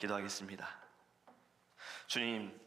기도하겠습니다. 주님,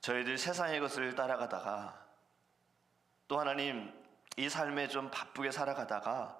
저희들 세상의 것을 따라가다가 또 하나님 이 삶에 좀 바쁘게 살아가다가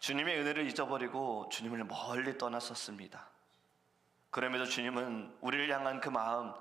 주님의 은혜를 잊어버리고 주님을 멀리 떠났었습니다. 그럼에도 주님은 우리를 향한 그 마음,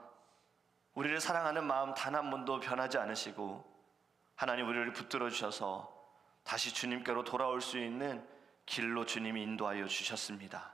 우리를 사랑하는 마음 단 한 번도 변하지 않으시고 하나님 우리를 붙들어 주셔서 다시 주님께로 돌아올 수 있는 길로 주님이 인도하여 주셨습니다.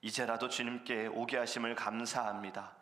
이제라도 주님께 오게 하심을 감사합니다.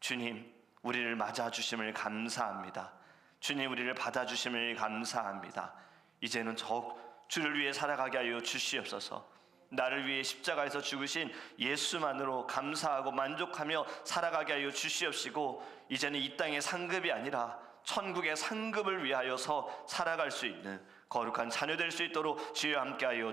주님, 우리를 맞아 주심을 감사합니다. 주님, 우리를 받아 주심을 감사합니다. 이제는 저 주를 위해 살아가게 하여 주시옵소서. 나를 위해 십자가에서 죽으신 예수만으로 감사하고 만족하며 살아가게 하여 주시옵시고 이제는 이 땅의 상급이 아니라 천국의 상급을 위하여서 살아갈 수 있는 거룩한 자녀 될 수 있도록 주여 함께 하여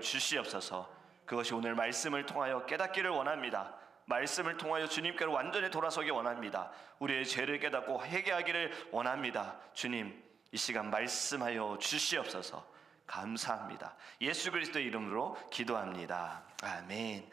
주시옵소서. 그것이 오늘 말씀을 통하여 깨닫기를 원합니다. 말씀을 통하여 주님께로 완전히 돌아서기 원합니다. 우리의 죄를 깨닫고 회개하기를 원합니다. 주님, 이 시간 말씀하여 주시옵소서. 감사합니다. 예수 그리스도의 이름으로 기도합니다. 아멘.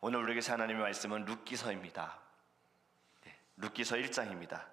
오늘 우리에게 하나님의 말씀은 룻기서입니다. 네, 룻기서 1장입니다.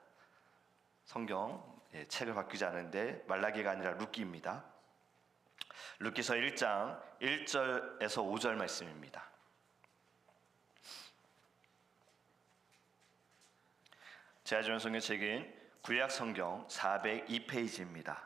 성경 예, 책을 바뀌지 않은데 말라기가 아니라 룻기입니다. 룻기서 1장 1절에서 5절 말씀입니다. 제가 주는 성경책은 구약 성경 402페이지입니다.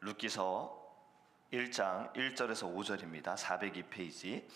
룻기서 1장 1절에서 5절입니다. 402페이지.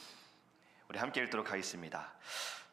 우리 함께 읽도록 하겠습니다.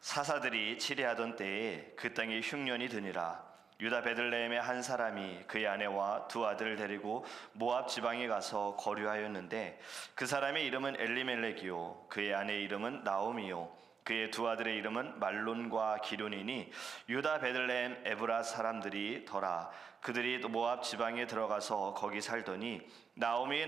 사사들이 치리하던 때에 그 땅에 흉년이 드니라 유다 베들레헴의 한 사람이 그의 아내와 두 아들을 데리고 모압 지방에 가서 거류하였는데 그 사람의 이름은 엘리멜렉이요. 그의 아내의 이름은 나오미요. 그의 두 아들의 이름은 말론과 기륜이니 유다 베들레헴 에브라 사람들이 더라. 그들이 모압 지방에 들어가서 거기 살더니 나오미의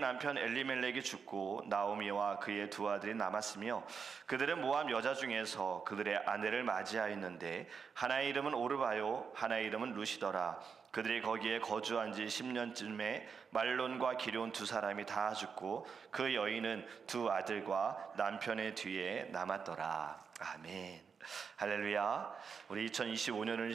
남편 엘리멜렉이 죽고 나오미와 그의 두 아들이 남았으며 그들은 모압 여자 중에서 그들의 아내를 맞이하였는데 하나의 이름은 오르바요 하나의 이름은 루시더라 그들이 거기에 거주한 지 10년쯤에 말론과 기룡 두 사람이 다 죽고 그 여인은 두 아들과 남편의 뒤에 남았더라. 아멘. 할렐루야. 우리 2025년을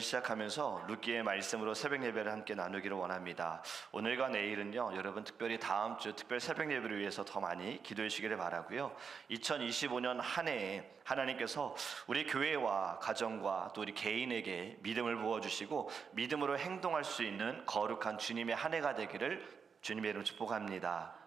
시작하면서 룻기의 말씀으로 새벽 예배를 함께 나누기를 원합니다. 오늘과 내일은요, 여러분 특별히 다음 주 특별 새벽 예배를 위해서 더 많이 기도해 주시기를 바라고요. 2025년 한 해에 하나님께서 우리 교회와 가정과 또 우리 개인에게 믿음을 부어 주시고 믿음으로 행동할 수 있는 거룩한 주님의 한 해가 되기를 주님의 이름으로 축복합니다.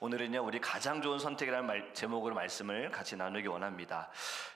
오늘은요 우리 가장 좋은 선택이라는 말, 제목으로 말씀을 같이 나누기 원합니다.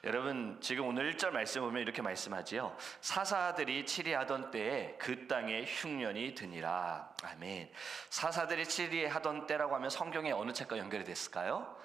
여러분 지금 오늘 1절 말씀 보면 이렇게 말씀하지요. 사사들이 치리하던 때에 그 땅에 흉년이 드니라. 아멘. 사사들이 치리하던 때라고 하면 성경의 어느 책과 연결이 됐을까요?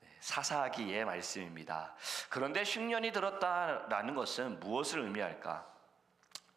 네, 사사기의 말씀입니다. 그런데 흉년이 들었다라는 것은 무엇을 의미할까?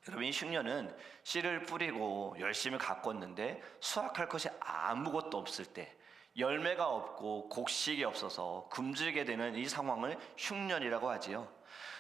여러분 이 흉년은 씨를 뿌리고 열심히 가꿨는데 수확할 것이 아무것도 없을 때 열매가 없고 곡식이 없어서 굶주리게 되는 이 상황을 흉년이라고 하지요.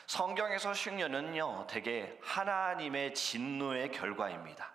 성경에서 흉년은요, 대개 하나님의 진노의 결과입니다.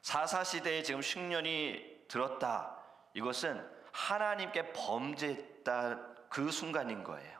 사사 시대에 지금 흉년이 들었다. 이것은 하나님께 범죄했다 그 순간인 거예요.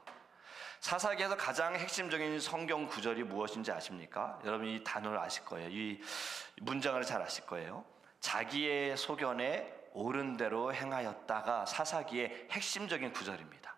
사사기에서 가장 핵심적인 성경 구절이 무엇인지 아십니까? 여러분 이 단어를 아실 거예요. 이 문장을 잘 아실 거예요. 자기의 소견에 옳은 대로 행하였다가 사사기의 핵심적인 구절입니다.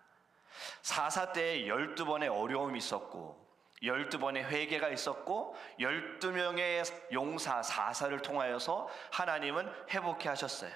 사사 때 열두 번의 어려움이 있었고 열두 번의 회개가 있었고 열두 명의 용사 사사를 통하여서 하나님은 회복해 하셨어요.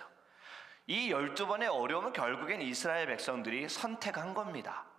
이 열두 번의 어려움은 결국엔 이스라엘 백성들이 선택한 겁니다.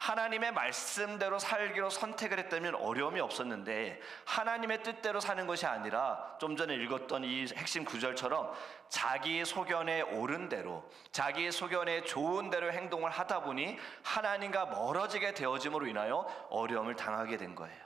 하나님의 말씀대로 살기로 선택을 했다면 어려움이 없었는데 하나님의 뜻대로 사는 것이 아니라 좀 전에 읽었던 이 핵심 구절처럼 자기 소견에 옳은 대로 자기 소견에 좋은 대로 행동을 하다 보니 하나님과 멀어지게 되어짐으로 인하여 어려움을 당하게 된 거예요.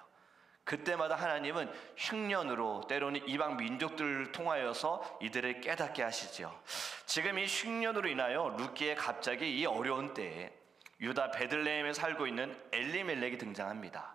그때마다 하나님은 흉년으로 때로는 이방 민족들을 통하여서 이들을 깨닫게 하시죠. 지금 이 흉년으로 인하여 룻기에 갑자기 이 어려운 때에 유다 베들레헴에 살고 있는 엘리멜렉이 등장합니다.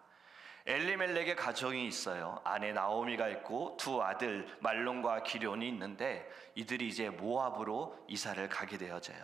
엘리멜렉의 가정이 있어요. 아내 나오미가 있고 두 아들 말론과 기련이 있는데 이들이 이제 모압으로 이사를 가게 되어져요.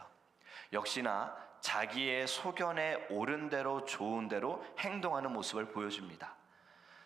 역시나 자기의 소견에 옳은 대로 좋은 대로 행동하는 모습을 보여줍니다.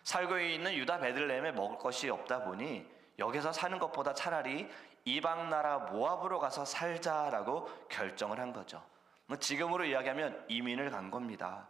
살고 있는 유다 베들레헴에 먹을 것이 없다 보니 여기서 사는 것보다 차라리 이방 나라 모압으로 가서 살자라고 결정을 한 거죠. 뭐 지금으로 이야기하면 이민을 간 겁니다.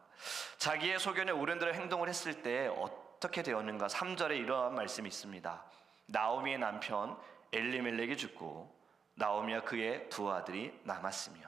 자기의 소견에 옳은 대로 행동을 했을 때 어떻게 되었는가? 3절에 이러한 말씀이 있습니다. 나오미의 남편 엘리멜렉이 죽고 나오미와 그의 두 아들이 남았으며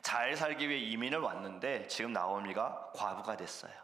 잘 살기 위해 이민을 왔는데 지금 나오미가 과부가 됐어요.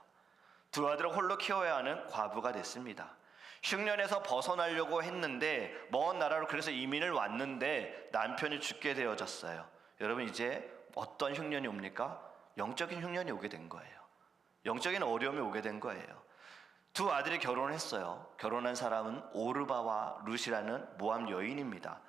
두 아들을 홀로 키워야 하는 과부가 됐습니다. 흉년에서 벗어나려고 했는데 먼 나라로 그래서 이민을 왔는데 남편이 죽게 되어졌어요. 여러분 이제 어떤 흉년이 옵니까? 영적인 흉년이 오게 된 거예요. 영적인 어려움이 오게 된 거예요. 두 아들이 결혼을 했어요. 결혼한 사람은 오르바와 룻이라는 모함 여인입니다.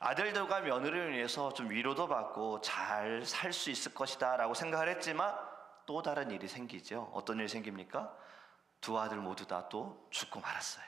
아들들과 며느리를 위해서 좀 위로도 받고 잘 살 수 있을 것이다 라고 생각을 했지만 또 다른 일이 생기죠. 어떤 일이 생깁니까? 두 아들 모두 다 또 죽고 말았어요.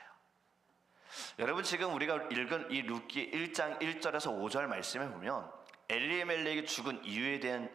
여러분 지금 우리가 읽은 이 룻기 1장 1절에서 5절 말씀에 보면 엘리멜렉이 죽은 이유에 대한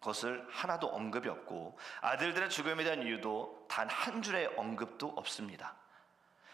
것을 하나도 언급이 없고 아들들의 죽음에 대한 이유도 단 한 줄의 언급도 없습니다.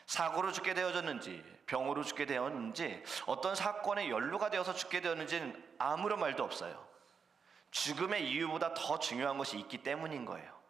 사고로 죽게 되어졌는지 병으로 죽게 되었는지 어떤 사건에 연루가 되어서 죽게 되었는지는 아무런 말도 없어요. 죽음의 이유보다 더 중요한 것이 있기 때문인 거예요.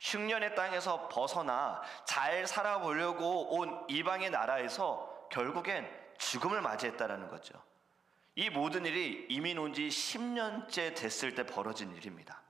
흉년의 땅에서 벗어나 잘 살아보려고 온 이방의 나라에서 결국엔 죽음을 맞이했다라는 거죠. 이 모든 일이 이민 온 지 10년째 됐을 때 벌어진 일입니다.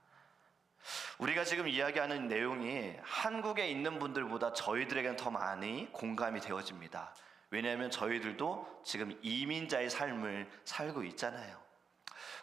우리가 지금 이야기하는 내용이 한국에 있는 분들보다 저희들에게는 더 많이 공감이 되어집니다. 왜냐하면 저희들도 지금 이민자의 삶을 살고 있잖아요.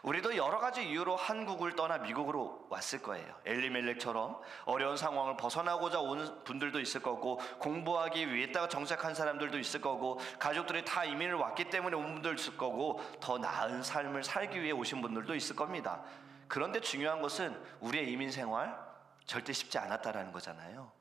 우리도 여러 가지 이유로 한국을 떠나 미국으로 왔을 거예요. 엘리멜렉처럼 어려운 상황을 벗어나고자 온 분들도 있을 거고 공부하기 위해다가 정착한 사람들도 있을 거고 가족들이 다 이민을 왔기 때문에 온 분들 있을 거고 더 나은 삶을 살기 위해 오신 분들도 있을 겁니다. 그런데 중요한 것은 우리의 이민 생활 절대 쉽지 않았다라는 거잖아요.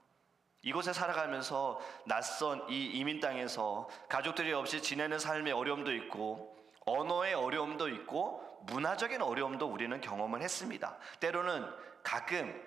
이곳에 살아가면서 낯선 이 이민 땅에서 가족들이 없이 지내는 삶의 어려움도 있고 언어의 어려움도 있고 문화적인 어려움도 우리는 경험을 했습니다. 때로는 가끔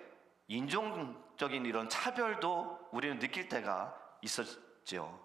인종적인 이런 차별도 우리는 느낄 때가 있었죠.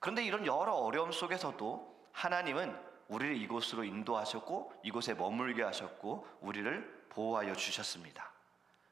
그런데 이런 여러 어려움 속에서도 하나님은 우리를 이곳으로 인도하셨고 이곳에 머물게 하셨고 우리를 보호하여 주셨습니다.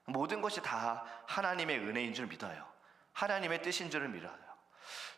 모든 것이 다 하나님의 은혜인 줄 믿어요. 하나님의 뜻인 줄을 믿어요.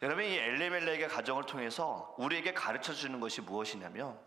여러분 이 엘레멜렉의 가정을 통해서 우리에게 가르쳐 주는 것이 무엇이냐면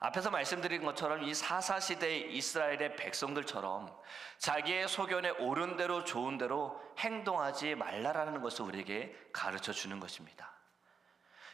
앞에서 말씀드린 것처럼 이 사사 시대의 이스라엘의 백성들처럼 자기의 소견에 옳은 대로 좋은 대로 행동하지 말라라는 것을 우리에게 가르쳐 주는 것입니다.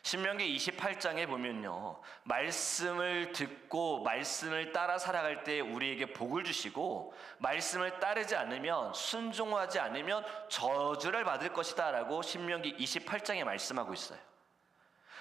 신명기 28장에 보면요. 말씀을 듣고 말씀을 따라 살아갈 때 우리에게 복을 주시고 말씀을 따르지 않으면 순종하지 않으면 저주를 받을 것이다라고 신명기 28장에 말씀하고 있어요.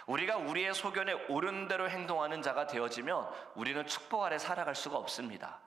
우리가 우리의 소견에 옳은 대로 행동하는 자가 되어지면 우리는 축복 아래 살아갈 수가 없습니다.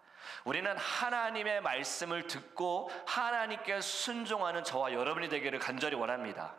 우리는 하나님의 말씀을 듣고 하나님께 순종하는 저와 여러분이 되기를 간절히 원합니다.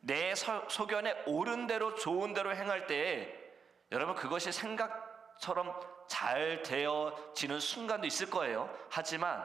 내 서- 소견에 옳은 대로 좋은 대로 행할 때에 여러분 그것이 생각처럼 잘 되어지는 순간도 있을 거예요. 하지만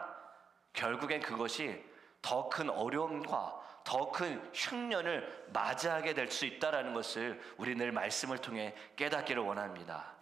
결국엔 그것이 더 큰 어려움과 더 큰 흉년을 맞이하게 될 수 있다라는 것을 우리 늘 말씀을 통해 깨닫기를 원합니다.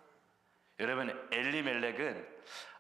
여러분 엘리멜렉은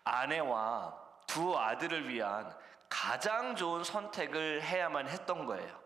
아내와 두 아들을 위한 가장 좋은 선택을 해야만 했던 거예요.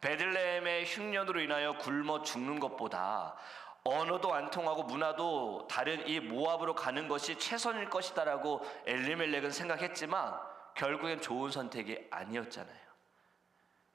베들레헴의 흉년으로 인하여 굶어 죽는 것보다 언어도 안 통하고 문화도 다른 이 모압으로 가는 것이 최선일 것이다라고 엘리멜렉은 생각했지만 결국엔 좋은 선택이 아니었잖아요.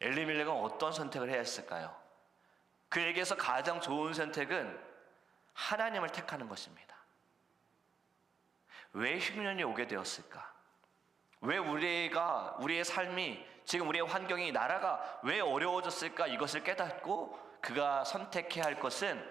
엘리멜렉은 어떤 선택을 해야 했을까요? 그에게서 가장 좋은 선택은 하나님을 택하는 것입니다. 왜 흉년이 오게 되었을까? 왜 우리가 우리의 삶이 지금 우리의 환경이 나라가 왜 어려워졌을까 이것을 깨닫고 그가 선택해야 할 것은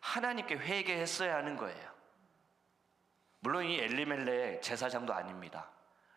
하나님께 회개했어야 하는 거예요. 물론 이 엘리멜렉 제사장도 아닙니다.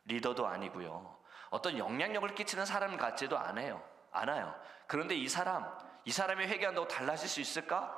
리더도 아니고요. 어떤 영향력을 끼치는 사람 같지도 않아요. 않아요. 그런데 이 사람, 이 사람이 회개한다고 달라질 수 있을까?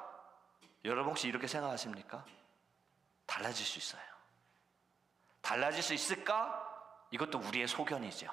여러분 혹시 이렇게 생각하십니까? 달라질 수 있어요. 달라질 수 있을까? 이것도 우리의 소견이죠.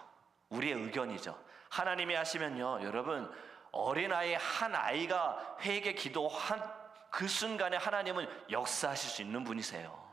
우리의 의견이죠. 하나님이 하시면요, 여러분 어린아이 한 아이가 회개 기도한 그 순간에 하나님은 역사하실 수 있는 분이세요.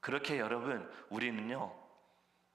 그렇게 여러분 우리는요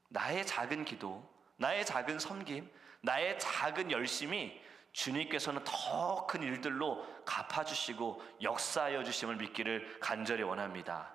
나의 작은 기도, 나의 작은 섬김, 나의 작은 열심이 주님께서는 더 큰 일들로 갚아주시고 역사하여 주심을 믿기를 간절히 원합니다.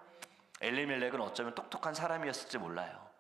엘리멜렉은 어쩌면 똑똑한 사람이었을지 몰라요.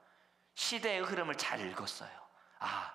시대의 흐름을 잘 읽었어요. 아,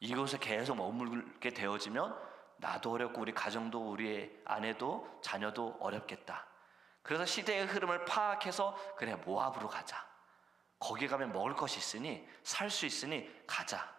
이곳에 계속 머물게 되어지면 나도 어렵고 우리 가정도 우리 아내도 자녀도 어렵겠다. 그래서 시대의 흐름을 파악해서 그래 모압으로 가자. 거기 가면 먹을 것이 있으니 살 수 있으니 가자.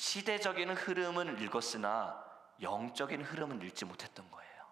시대적인 흐름은 읽었으나 영적인 흐름은 읽지 못했던 거예요.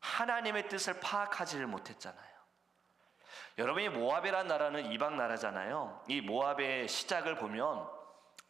하나님의 뜻을 파악하지를 못했잖아요. 여러분이 모압이라는 나라는 이방 나라잖아요. 이 모압의 시작을 보면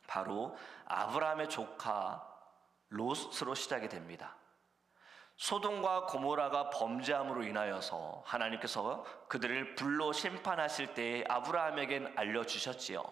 바로 아브라함의 조카 롯으로 시작이 됩니다. 소돔과 고모라가 범죄함으로 인하여서 하나님께서 그들을 불로 심판하실 때에 아브라함에겐 알려주셨지요.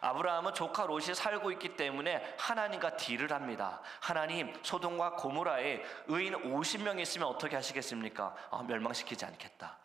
아브라함은 조카 롯이 살고 있기 때문에 하나님과 딜을 합니다. 하나님, 소돔과 고모라에 의인 50명 있으면 어떻게 하시겠습니까? 아, 멸망시키지 않겠다.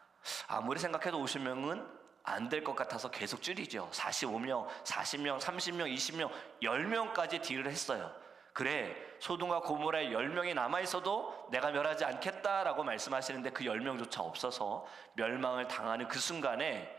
아무리 생각해도 50명은 안 될 것 같아서 계속 줄이죠. 45명, 40명, 30명, 20명, 10명까지 딜을 했어요. 그래 소돔과 고모라에 10명이 남아있어도 내가 멸하지 않겠다라고 말씀하시는데 그 10명조차 없어서 멸망을 당하는 그 순간에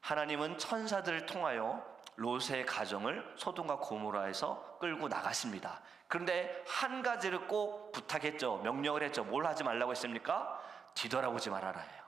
하나님은 천사들을 통하여 롯의 가정을 소돔과 고모라에서 끌고 나가십니다. 그런데 한 가지를 꼭 부탁했죠. 명령을 했죠. 뭘 하지 말라고 했습니까? 뒤돌아보지 말아라 해요.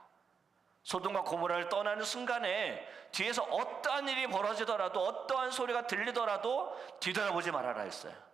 소돔과 고모라를 떠나는 순간에 뒤에서 어떠한 일이 벌어지더라도 어떠한 소리가 들리더라도 뒤돌아보지 말아라 했어요.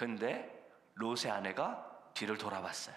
근데 롯의 아내가 뒤를 돌아봤어요.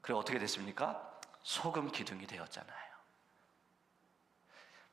그래 어떻게 됐습니까? 소금 기둥이 되었잖아요.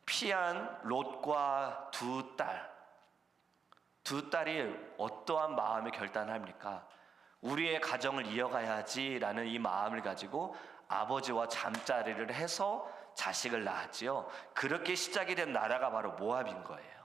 피한 롯과 두 딸, 두 딸이 어떠한 마음의 결단을 합니까? 우리의 가정을 이어가야지라는 이 마음을 가지고 아버지와 잠자리를 해서 자식을 낳았지요. 그렇게 시작이 된 나라가 바로 모압인 거예요.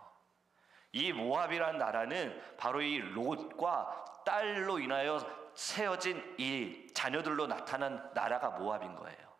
이 모압이라는 나라는 바로 이 롯과 딸로 인하여 세워진 이 자녀들로 나타난 나라가 모압인 거예요.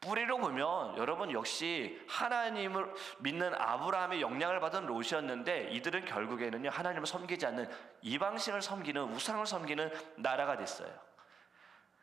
뿌리로 보면 여러분 역시 하나님을 믿는 아브라함의 영향을 받은 롯이었는데 이들은 결국에는요 하나님을 섬기지 않는 이방신을 섬기는 우상을 섬기는 나라가 됐어요.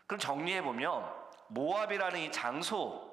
그럼 정리해 보면 모압이라는 이 장소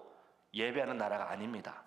예배하는 나라가 아닙니다.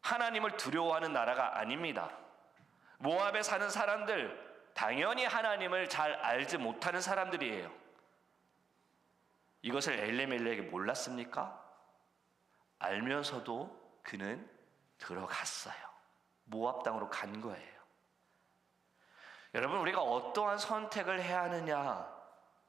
하나님을 두려워하는 나라가 아닙니다. 모압에 사는 사람들 당연히 하나님을 잘 알지 못하는 사람들이에요. 이것을 엘레멜렉이 몰랐습니까? 알면서도 그는 들어갔어요. 모압 땅으로 간 거예요. 여러분 우리가 어떠한 선택을 해야 하느냐?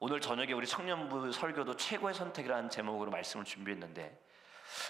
오늘 저녁에 우리 청년부 설교도 최고의 선택이라는 제목으로 말씀을 준비했는데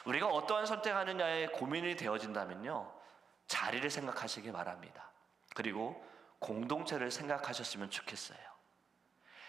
우리가 어떠한 선택하느냐에 고민이 되어진다면요. 자리를 생각하시기 바랍니다. 그리고 공동체를 생각하셨으면 좋겠어요.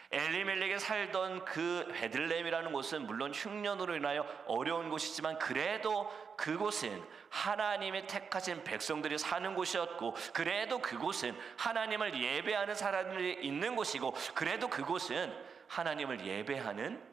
엘리멜렉에 살던 그 베들렘이라는 곳은 물론 흉년으로 인하여 어려운 곳이지만 그래도 그곳은 하나님의 택하신 백성들이 사는 곳이었고 그래도 그곳은 하나님을 예배하는 사람들이 있는 곳이고 그래도 그곳은 하나님을 예배하는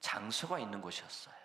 장소가 있는 곳이었어요.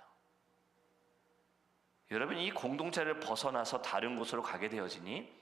여러분 이 공동체를 벗어나서 다른 곳으로 가게 되어지니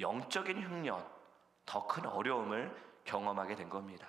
영적인 흉년, 더 큰 어려움을 경험하게 된 겁니다.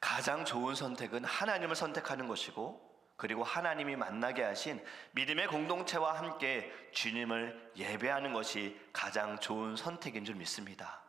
가장 좋은 선택은 하나님을 선택하는 것이고, 그리고 하나님이 만나게 하신 믿음의 공동체와 함께 주님을 예배하는 것이 가장 좋은 선택인 줄 믿습니다.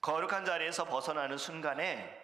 거룩한 자리에서 벗어나는 순간에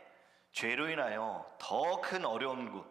죄로 인하여 더 큰 어려움,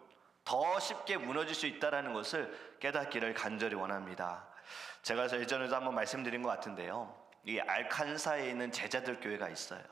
더 쉽게 무너질 수 있다는 것을 깨닫기를 간절히 원합니다. 제가 예전에도 한번 말씀드린 것 같은데요. 이 알칸사에 있는 제자들 교회가 있어요.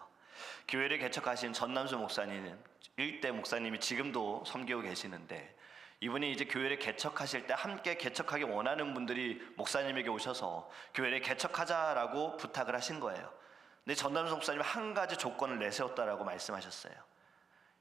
교회를 개척하신 전남수 목사님, 일대 목사님이 지금도 섬기고 계시는데 이분이 이제 교회를 개척하실 때 함께 개척하기 원하는 분들이 목사님에게 오셔서 교회를 개척하자라고 부탁을 하신 거예요. 근데 전남수 목사님 한 가지 조건을 내세웠다라고 말씀하셨어요.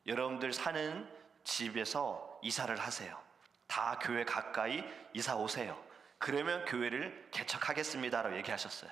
여러분들 사는 집에서 이사를 하세요. 다 교회 가까이 이사 오세요. 그러면 교회를 개척하겠습니다라고 얘기하셨어요.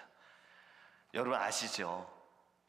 여러분 아시죠?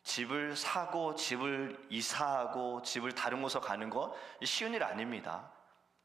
집을 사고 집을 이사하고 집을 다른 곳으로 가는 거 쉬운 일 아닙니다.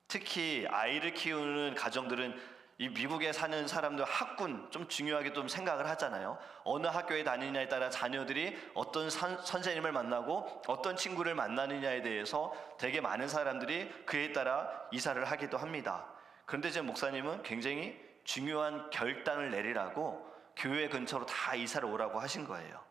특히 아이를 키우는 가정들은 이 미국에 사는 사람들 학군 좀 중요하게 좀 생각을 하잖아요. 어느 학교에 다니냐에 따라 자녀들이 어떤 선, 선생님을 만나고 어떤 친구를 만나느냐에 대해서 되게 많은 사람들이 그에 따라 이사를 하기도 합니다. 그런데 제 목사님은 굉장히 중요한 결단을 내리라고 교회 근처로 다 이사를 오라고 하신 거예요.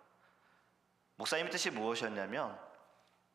목사님 뜻이 무엇이었냐면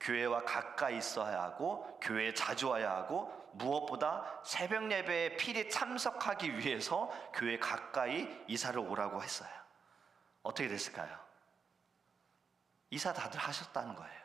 교회와 가까이 있어야 하고 교회에 자주 와야 하고 무엇보다 새벽 예배에 필히 참석하기 위해서 교회 가까이 이사를 오라고 했어요. 어떻게 됐을까요? 이사 다들 하셨다는 거예요.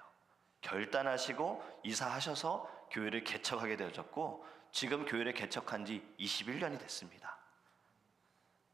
결단하시고 이사하셔서 교회를 개척하게 되어졌고 지금 교회를 개척한 지 21년이 됐습니다.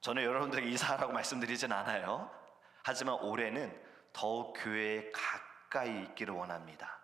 저는 여러분들에게 이사하라고 말씀드리진 않아요. 하지만 올해는 더욱 교회에 가까이 있기를 원합니다.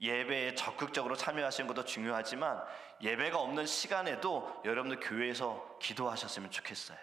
예배에 적극적으로 참여하시는 것도 중요하지만 예배가 없는 시간에도 여러분들 교회에서 기도하셨으면 좋겠어요.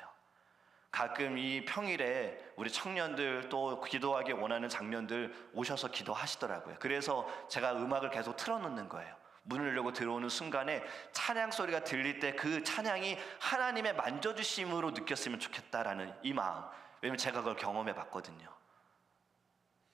가끔 이 평일에 우리 청년들 또 기도하기 원하는 장년들 오셔서 기도하시더라고요. 그래서 제가 음악을 계속 틀어놓는 거예요. 문을 열고 들어오는 순간에 찬양 소리가 들릴 때 그 찬양이 하나님의 만져주심으로 느꼈으면 좋겠다라는 이 마음. 왜냐면 제가 그걸 경험해 봤거든요.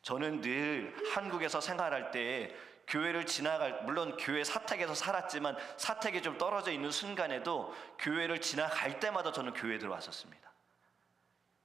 저는 늘 한국에서 생활할 때 교회를 지나갈 물론 교회 사택에서 살았지만 사택이 좀 떨어져 있는 순간에도 교회를 지나갈 때마다 저는 교회에 들어왔었습니다.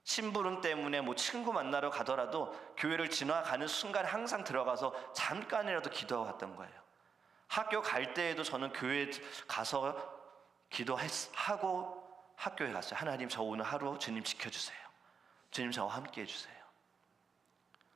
심부름 때문에 뭐 친구 만나러 가더라도 교회를 지나가는 순간 항상 들어가서 잠깐이라도 기도하고 갔던 거예요. 학교 갈 때에도 저는 교회에 가서 기도하고 학교에 갔어요. 하나님 저 오늘 하루 주님 지켜주세요. 주님 저와 함께 해주세요.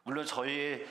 물론 저희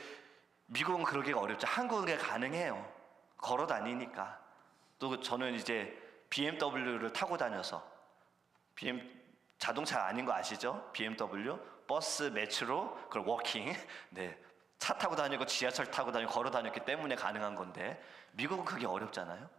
미국은 그러기가 어렵죠. 그게 가능해요. 걸어 다니니까. 또 저는 이제 BMW를 타고 다녀서 BM 자동차 아닌 거 아시죠? BMW 버스, 메트로, 그리고 워킹. 네. 차 타고 다니고 지하철 타고 다니고 걸어 다녔기 때문에 가능한 건데 미국은 그게 어렵잖아요.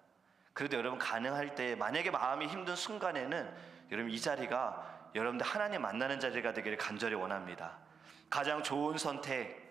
그래도 여러분 가능할 때 만약에 마음이 힘든 순간에는 여러분 이 자리가 여러분들 하나님 만나는 자리가 되기를 간절히 원합니다. 가장 좋은 선택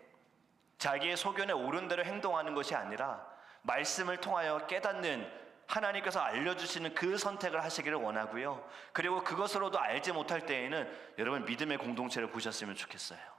자기의 소견에 옳은 대로 행동하는 것이 아니라 말씀을 통하여 깨닫는 하나님께서 알려주시는 그 선택을 하시기를 원하고요. 그리고 그것으로도 알지 못할 때에는 여러분 믿음의 공동체를 보셨으면 좋겠어요.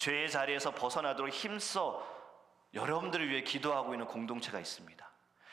죄의 자리에서 벗어나도록 힘써 여러분들을 위해 기도하고 있는 공동체가 있습니다.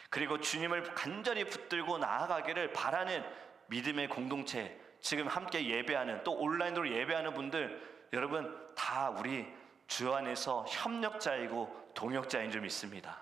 그리고 주님을 간절히 붙들고 나아가기를 바라는 믿음의 공동체, 지금 함께 예배하는 또 온라인으로 예배하는 분들 여러분 다 우리 주 안에서 협력자이고 동역자인 줄 믿습니다.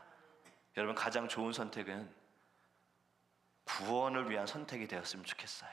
여러분 가장 좋은 선택은 구원을 위한 선택이 되었으면 좋겠어요.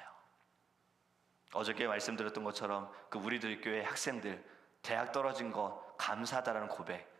어저께 말씀드렸던 것처럼 그 우리들 교회 학생들 대학 떨어진 거 감사하다라는 고백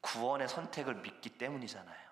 구원의 선택을 믿기 때문이잖아요.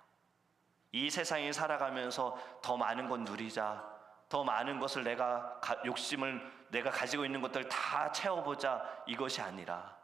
이 세상에 살아가면서 더 많은 것 누리자, 더 많은 것을 내가 욕심을 내가 가지고 있는 것들 다 채워보자 이것이 아니라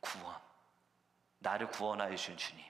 구원, 나를 구원하여 주신 주님.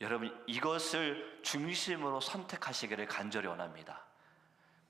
여러분 이것을 중심으로 선택하시기를 간절히 원합니다.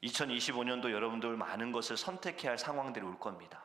2025년도 여러분들 많은 것을 선택해야 할 상황들이 올 겁니다.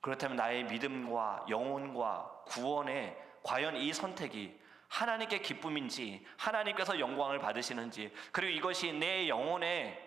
그렇다면 나의 믿음과 영혼과 구원에 과연 이 선택이 하나님께 기쁨인지 하나님께서 영광을 받으시는지 그리고 이것이 내 영혼에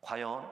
과연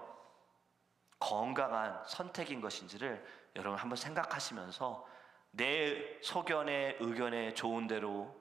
건강한 선택인 것인지를 여러분 한번 생각하시면서 내 소견에 의견에 좋은 대로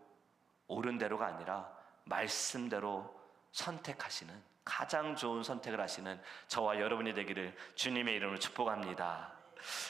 옳은 대로가 아니라 말씀대로 선택하시는 가장 좋은 선택을 하시는 저와 여러분이 되기를 주님의 이름으로 축복합니다.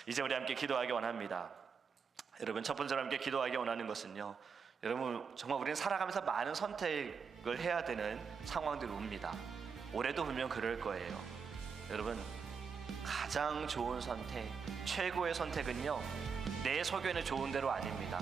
이제 우리 함께 기도하기 원합니다. 여러분 첫 번째로 함께 기도하기 원하는 것은요. 여러분 정말 우리는 살아가면서 많은 선택을 해야 되는 상황들이 옵니다. 올해도 분명 그럴 거예요. 여러분 가장 좋은 선택, 최고의 선택은요. 내 소견에 좋은 대로 아닙니다.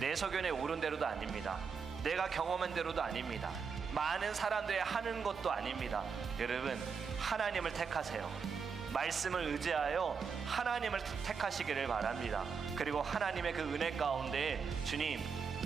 내 소견에 옳은 대로도 아닙니다. 내가 경험한 대로도 아닙니다. 많은 사람들이 하는 것도 아닙니다. 여러분 하나님을 택하세요. 말씀을 의지하여 하나님을 택하시기를 바랍니다. 그리고 하나님의 그 은혜 가운데 주님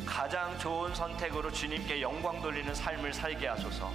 가장 좋은 선택으로 주님께 영광 돌리는 삶을 살게 하소서.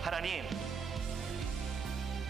하나님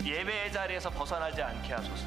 예배의 자리에서 벗어나지 않게 하소서.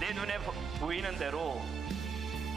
내 눈에 보- 보이는 대로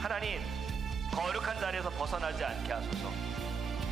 하나님 거룩한 자리에서 벗어나지 않게 하소서.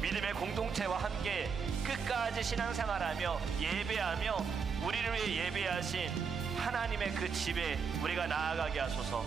믿음의 공동체와 함께 끝까지 신앙생활하며 예배하며 우리를 위해 예배하신 하나님의 그 집에 우리가 나아가게 하소서.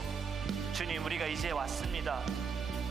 주님, 우리가 이제 왔습니다.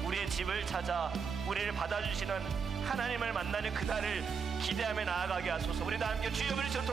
우리의 집을 찾아 우리를 받아주시는 하나님을 만나는 그날을 기대하며 나아가게 하소서. 우리 다 함께 주여 부르시고